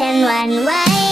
and one way.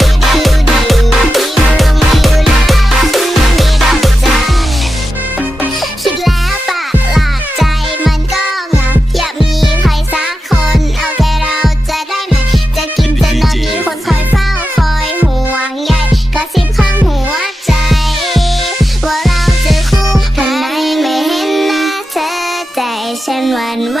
ฉันหวั่นไหว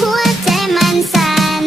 หัวใจมันสั่น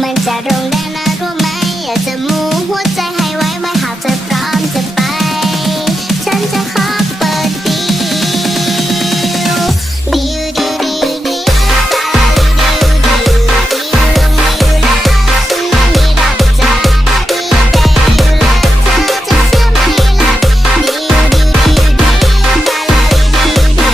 มันจะลง